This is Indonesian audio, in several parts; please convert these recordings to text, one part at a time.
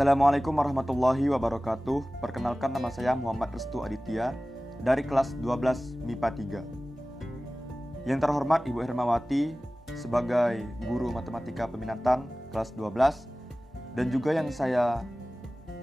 Assalamualaikum warahmatullahi wabarakatuh. Perkenalkan nama saya Muhammad Restu Aditya dari kelas 12 MIPA 3. Yang terhormat Ibu Hermawati sebagai guru matematika peminatan kelas 12 dan juga yang saya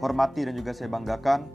hormati dan juga saya banggakan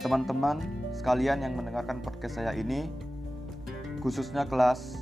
teman-teman sekalian yang mendengarkan podcast saya ini khususnya kelas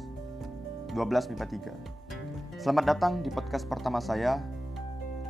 12 MIPA 3. Selamat datang di podcast pertama saya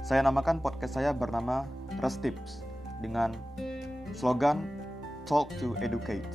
saya namakan podcast saya bernama Trust Tips dengan slogan Talk to Educate.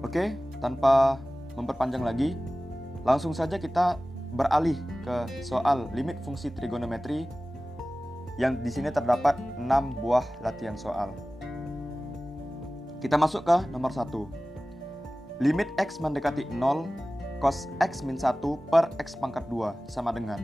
Oke, tanpa memperpanjang lagi, langsung saja kita beralih ke soal limit fungsi trigonometri yang di sini terdapat 6 buah latihan soal. Kita masuk ke nomor 1. Limit x mendekati 0 cos x min 1 per x pangkat 2 sama dengan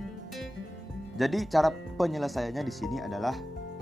jadi cara penyelesaiannya di sini adalah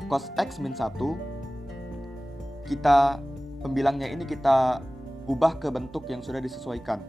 cos x min 1 kita pembilangnya ini kita ubah ke bentuk yang sudah disesuaikan.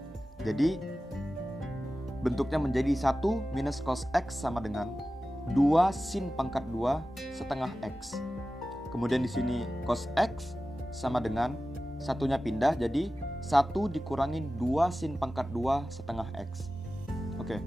Jadi bentuknya menjadi 1 minus cos x sama dengan 2 sin pangkat 2 setengah x. Kemudian di sini cos x sama dengan satunya pindah jadi 1 dikurangin 2 sin pangkat 2 setengah x. Oke.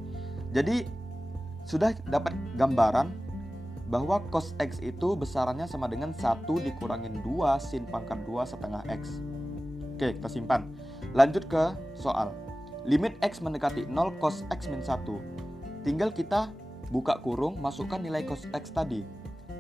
Jadi sudah dapat gambaran bahwa cos X itu besarannya sama dengan 1 dikurangin 2 sin pangkat 2 setengah X. Oke, kita simpan. Lanjut ke soal. Limit X mendekati 0 cos X min 1. Tinggal kita buka kurung, masukkan nilai cos X tadi.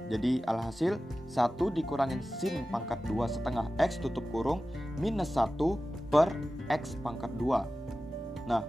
Jadi alhasil 1 dikurangin sin pangkat 2 setengah X tutup kurung minus 1 per X pangkat 2. Nah,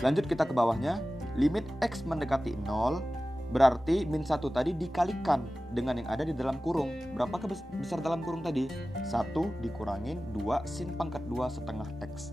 lanjut kita ke bawahnya limit X mendekati 0 berarti min 1 tadi dikalikan dengan yang ada di dalam kurung. Berapa besar dalam kurung tadi? 1 dikurangin 2 sin pangkat 2 setengah X.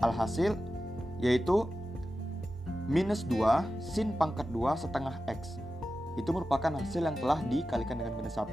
Alhasil yaitu minus 2 sin pangkat 2 setengah X. Itu merupakan hasil yang telah dikalikan dengan minus 1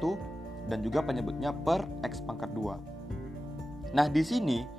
dan juga penyebutnya per X pangkat 2. Nah di sini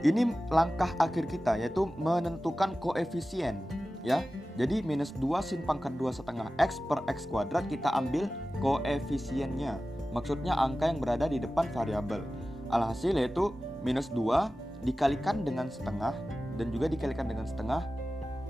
ini langkah akhir kita yaitu menentukan koefisien ya. Jadi minus 2 sin pangkat 2 setengah X per X kuadrat kita ambil koefisiennya. Maksudnya angka yang berada di depan variabel. Alhasil yaitu minus 2 dikalikan dengan setengah dan juga dikalikan dengan setengah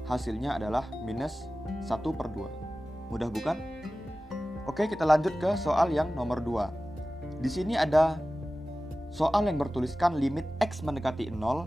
hasilnya adalah minus 1 per 2. Mudah bukan? Oke kita lanjut ke soal yang nomor 2. Di sini ada Soal yang bertuliskan limit X mendekati 0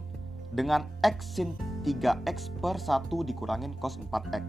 dengan X sin 3X per 1 dikurangin cos 4X.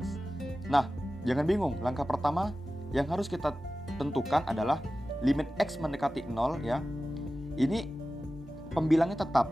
Nah, jangan bingung, langkah pertama yang harus kita tentukan adalah limit X mendekati 0 ya. Ini pembilangnya tetap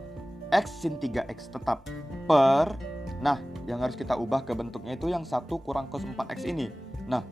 X sin 3X tetap per Nah, yang harus kita ubah ke bentuknya itu yang 1 kurang cos 4X ini. Nah,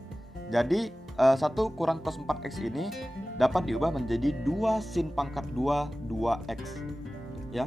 jadi 1 eh, kurang cos 4X ini dapat diubah menjadi 2 sin pangkat 2 2X. Ya.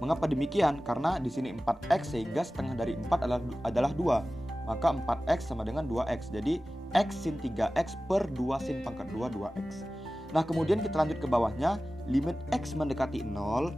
Mengapa demikian? Karena di sini 4X sehingga setengah dari 4 adalah adalah 2. Maka 4X sama dengan 2X. Jadi X sin 3X per 2 sin pangkat 2 2X. Nah, kemudian kita lanjut ke bawahnya, limit X mendekati 0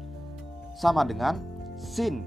sama dengan sin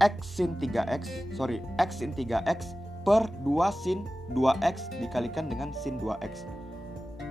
X sin 3X, sorry, X sin 3X per 2 sin 2x dikalikan dengan sin 2x.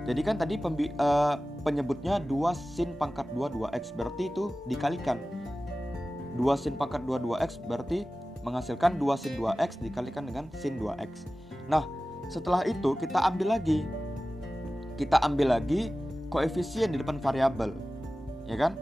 Jadi kan tadi pembi, uh, penyebutnya 2 sin pangkat 2 2x berarti itu dikalikan. 2 sin pangkat 2 2x berarti menghasilkan 2 sin 2x dikalikan dengan sin 2x. Nah, setelah itu kita ambil lagi. Kita ambil lagi koefisien di depan variabel. Ya kan?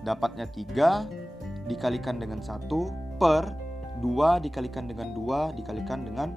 Dapatnya 3 dikalikan dengan 1 per 2 dikalikan dengan 2 dikalikan dengan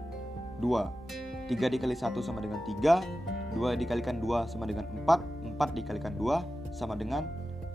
2 3 dikali 1 sama dengan 3 2 dikalikan 2 sama dengan 4 4 dikalikan 2 sama dengan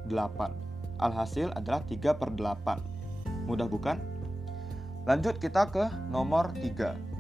8 Alhasil adalah 3 per 8 Mudah bukan? Lanjut kita ke nomor 3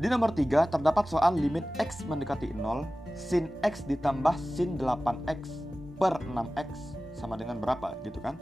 di nomor 3 terdapat soal limit X mendekati 0 Sin X ditambah sin 8X per 6X sama dengan berapa gitu kan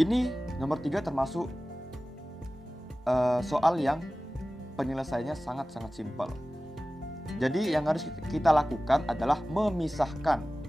ini nomor tiga termasuk uh, soal yang penyelesaiannya sangat-sangat simpel. Jadi yang harus kita lakukan adalah memisahkan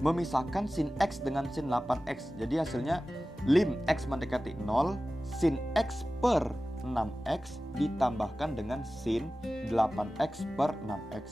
memisahkan sin x dengan sin 8x. Jadi hasilnya lim x mendekati 0, sin x per 6x ditambahkan dengan sin 8x per 6x.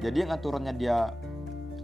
Jadi yang aturannya dia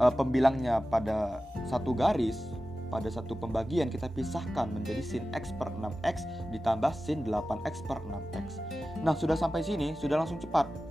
uh, pembilangnya pada satu garis, pada satu pembagian kita pisahkan menjadi sin x per 6x ditambah sin 8x per 6x. Nah, sudah sampai sini, sudah langsung cepat.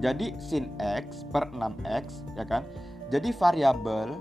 Jadi sin x per 6x, ya kan? Jadi variabel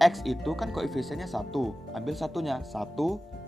x itu kan koefisiennya 1. Ambil satunya, 1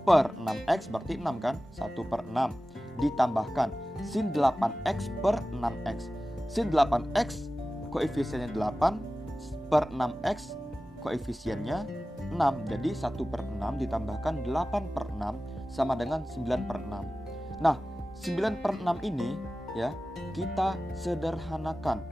per 6x berarti 6 kan? 1 per 6 ditambahkan sin 8x per 6x. Sin 8x koefisiennya 8 per 6x koefisiennya 6 jadi 1 per 6 ditambahkan 8 per 6 sama dengan 9 per 6 nah 9 per 6 ini ya. Kita sederhanakan.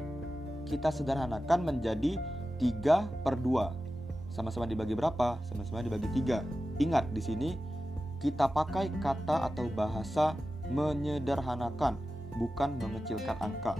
Kita sederhanakan menjadi 3 per 2 sama-sama dibagi berapa? sama-sama dibagi 3 ingat di sini kita pakai kata atau bahasa menyederhanakan bukan mengecilkan angka.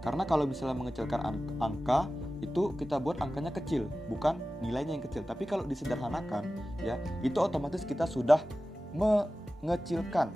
Karena kalau misalnya mengecilkan angka itu kita buat angkanya kecil, bukan nilainya yang kecil. Tapi kalau disederhanakan ya, itu otomatis kita sudah mengecilkan,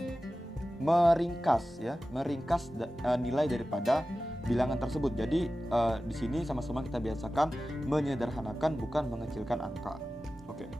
meringkas ya, meringkas uh, nilai daripada bilangan tersebut. Jadi uh, di sini sama-sama kita biasakan menyederhanakan bukan mengecilkan angka. Oke.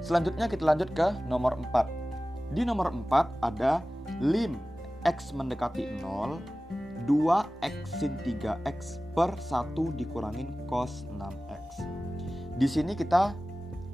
Selanjutnya kita lanjut ke nomor 4. Di nomor 4 ada lim x mendekati 0 2x sin 3x per 1 dikurangin cos 6x. Di sini kita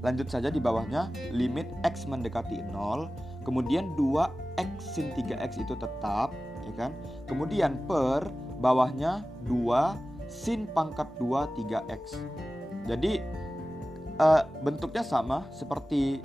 lanjut saja di bawahnya limit x mendekati 0, kemudian 2x sin 3x itu tetap, ya kan? Kemudian per bawahnya 2 sin pangkat 2 3x. Jadi uh, bentuknya sama seperti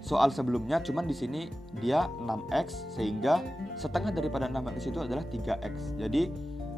soal sebelumnya cuman di sini dia 6x sehingga setengah daripada 6x itu adalah 3x. Jadi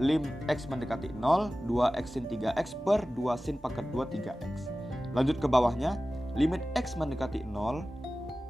lim x mendekati 0, 2x sin 3x per 2 sin pangkat 2 3x. Lanjut ke bawahnya, limit x mendekati 0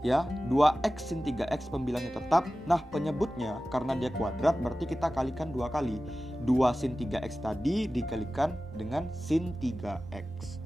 ya 2x sin 3x pembilangnya tetap. Nah, penyebutnya karena dia kuadrat berarti kita kalikan dua kali. 2 sin 3x tadi dikalikan dengan sin 3x.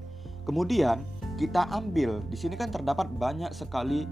Kemudian kita ambil di sini kan terdapat banyak sekali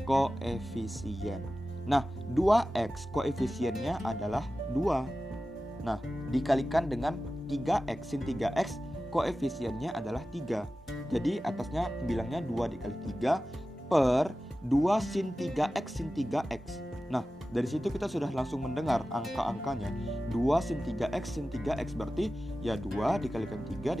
koefisien. Nah, 2x koefisiennya adalah 2. Nah, dikalikan dengan 3x sin 3x koefisiennya adalah 3. Jadi atasnya bilangnya 2 dikali 3 per 2 sin 3x sin 3x. Nah, dari situ kita sudah langsung mendengar angka-angkanya. 2 sin 3x sin 3x berarti ya 2 dikalikan 3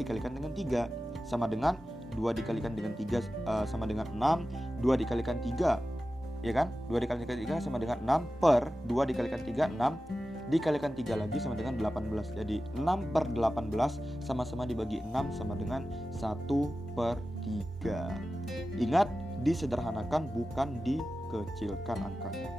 dikalikan dengan 3 sama dengan 2 dikalikan dengan 3 uh, eh, sama dengan 6 2 dikalikan 3 ya kan? 2 dikalikan 3 sama dengan 6 per 2 dikalikan 3 6 dikalikan 3 lagi sama dengan 18 jadi 6 per 18 sama-sama dibagi 6 sama dengan 1 per 3 ingat disederhanakan bukan dikecilkan angkanya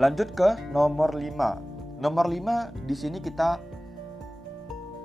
lanjut ke nomor 5 nomor 5 di sini kita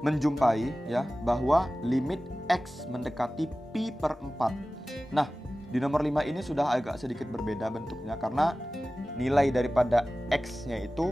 menjumpai ya bahwa limit x mendekati pi per 4. Nah, di nomor 5 ini sudah agak sedikit berbeda bentuknya karena nilai daripada x-nya itu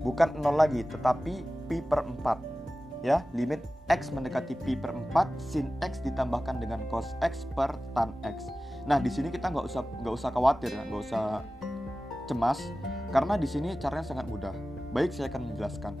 bukan 0 lagi tetapi pi per 4. Ya, limit x mendekati pi per 4 sin x ditambahkan dengan cos x per tan x. Nah, di sini kita nggak usah nggak usah khawatir nggak usah cemas karena di sini caranya sangat mudah. Baik, saya akan menjelaskan.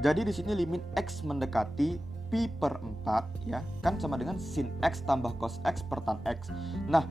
Jadi di sini limit x mendekati pi per 4 ya kan sama dengan sin x tambah cos x per tan x. Nah,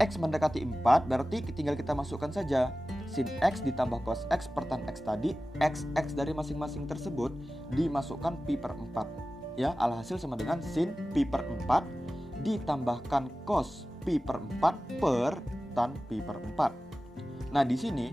x mendekati 4 berarti tinggal kita masukkan saja sin x ditambah cos x per tan x tadi x x dari masing-masing tersebut dimasukkan pi per 4 ya alhasil sama dengan sin pi per 4 ditambahkan cos pi per 4 per tan pi per 4. Nah, di sini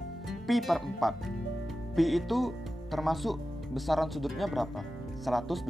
pi per 4. Pi itu termasuk besaran sudutnya berapa? 180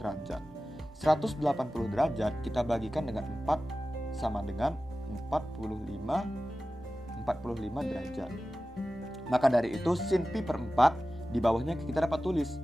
derajat. 180 derajat kita bagikan dengan 4 sama dengan 45 45 derajat. Maka dari itu sin pi per 4 di bawahnya kita dapat tulis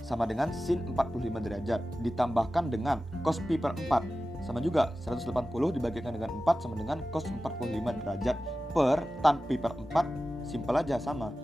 sama dengan sin 45 derajat ditambahkan dengan cos pi per 4 sama juga 180 dibagikan dengan 4 sama dengan cos 45 derajat per tan pi per 4 simpel aja sama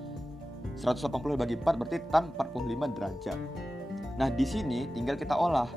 180 bagi 4 berarti tan 45 derajat. Nah, di sini tinggal kita olah.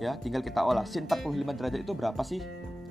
Ya, tinggal kita olah. Sin 45 derajat itu berapa sih?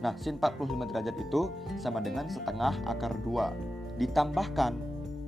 Nah, sin 45 derajat itu sama dengan setengah akar 2. Ditambahkan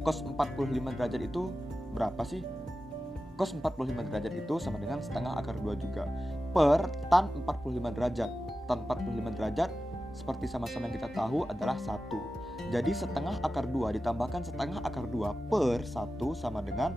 cos 45 derajat itu berapa sih? Cos 45 derajat itu sama dengan setengah akar 2 juga. Per tan 45 derajat. Tan 45 derajat seperti sama-sama yang kita tahu adalah satu. Jadi setengah akar 2 ditambahkan setengah akar 2 per 1 sama dengan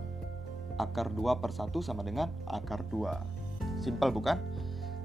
akar 2 per 1 sama dengan akar 2. Simpel bukan?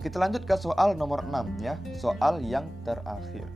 Kita lanjut ke soal nomor 6 ya, soal yang terakhir.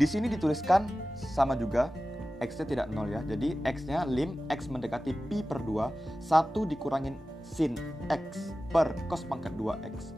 Di sini dituliskan sama juga X-nya tidak nol ya. Jadi X-nya lim X mendekati pi per 2, 1 dikurangin sin X per cos pangkat 2X.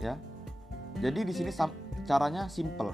Ya. Jadi di sini caranya simple.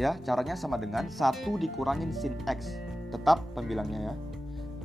Ya, caranya sama dengan 1 dikurangin sin X. Tetap pembilangnya ya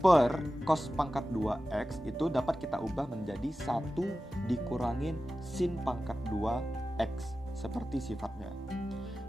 per cos pangkat 2x itu dapat kita ubah menjadi 1 dikurangin sin pangkat 2x seperti sifatnya.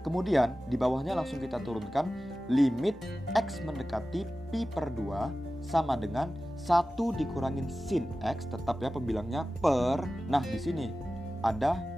Kemudian di bawahnya langsung kita turunkan limit x mendekati pi per 2 sama dengan 1 dikurangin sin x tetap ya pembilangnya per. Nah, di sini ada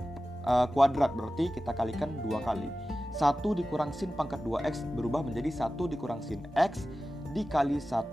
uh, kuadrat berarti kita kalikan dua kali. 1 dikurang sin pangkat 2x berubah menjadi 1 dikurang sin x dikali 1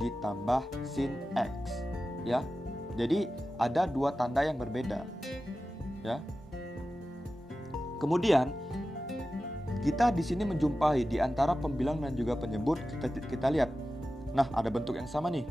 ditambah sin X ya. Jadi ada dua tanda yang berbeda. Ya. Kemudian kita di sini menjumpai di antara pembilang dan juga penyebut kita kita lihat. Nah, ada bentuk yang sama nih.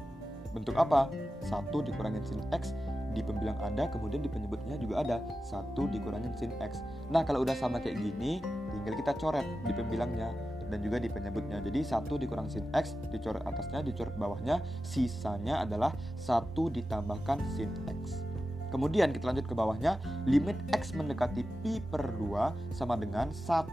Bentuk apa? Satu dikurangin sin X di pembilang ada, kemudian di penyebutnya juga ada satu dikurangin sin X. Nah, kalau udah sama kayak gini, tinggal kita coret di pembilangnya dan juga di penyebutnya. Jadi satu dikurang sin x dicoret atasnya, dicoret bawahnya, sisanya adalah satu ditambahkan sin x. Kemudian kita lanjut ke bawahnya, limit x mendekati pi per 2 sama dengan 1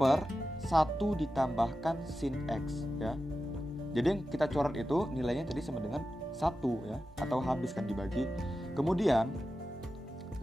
per 1 ditambahkan sin x ya. Jadi yang kita coret itu nilainya tadi sama dengan 1 ya atau habiskan dibagi. Kemudian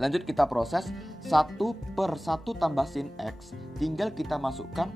lanjut kita proses 1 per 1 tambah sin x tinggal kita masukkan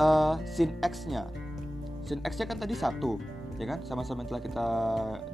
uh, sin x-nya. Sin x-nya kan tadi satu, ya kan? Sama-sama yang telah kita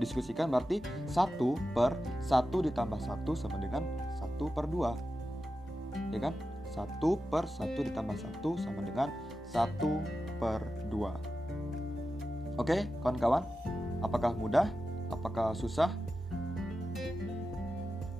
diskusikan berarti satu per satu ditambah satu sama dengan satu per dua, ya kan? Satu per satu ditambah satu sama dengan satu per dua. Oke, kawan-kawan, apakah mudah? Apakah susah?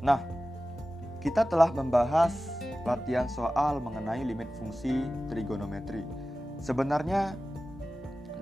Nah, kita telah membahas latihan soal mengenai limit fungsi trigonometri. Sebenarnya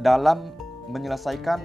dalam menyelesaikan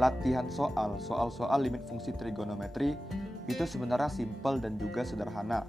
latihan soal, soal-soal limit fungsi trigonometri itu sebenarnya simpel dan juga sederhana.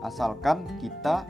Asalkan kita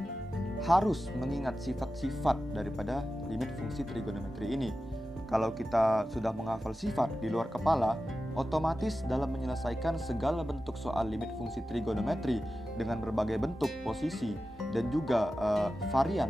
harus mengingat sifat-sifat daripada limit fungsi trigonometri ini. Kalau kita sudah menghafal sifat di luar kepala, otomatis dalam menyelesaikan segala bentuk soal limit fungsi trigonometri dengan berbagai bentuk, posisi, dan juga uh, varian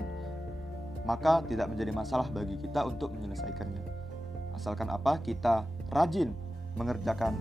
maka tidak menjadi masalah bagi kita untuk menyelesaikannya. Asalkan apa? Kita rajin mengerjakan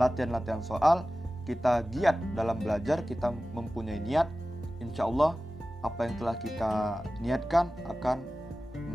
latihan-latihan soal, kita giat dalam belajar, kita mempunyai niat, insya Allah apa yang telah kita niatkan akan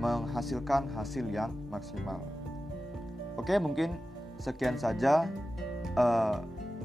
menghasilkan hasil yang maksimal. Oke, mungkin sekian saja uh,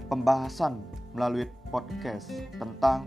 pembahasan melalui podcast tentang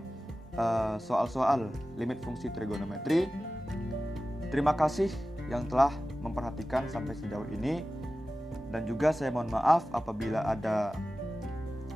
eh, soal-soal uh, limit fungsi trigonometri. Terima kasih yang telah memperhatikan sampai sejauh ini dan juga saya mohon maaf apabila ada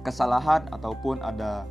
kesalahan ataupun ada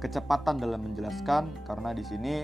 kecepatan dalam menjelaskan karena di sini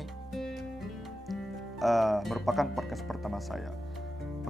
uh, merupakan podcast pertama saya.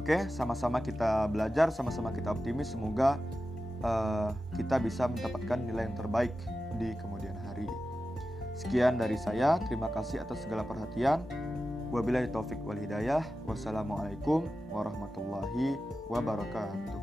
Oke, sama-sama kita belajar, sama-sama kita optimis semoga uh, kita bisa mendapatkan nilai yang terbaik di kemudian hari. Sekian dari saya, terima kasih atas segala perhatian. Wabillahi taufik wal hidayah. Wassalamualaikum warahmatullahi wabarakatuh.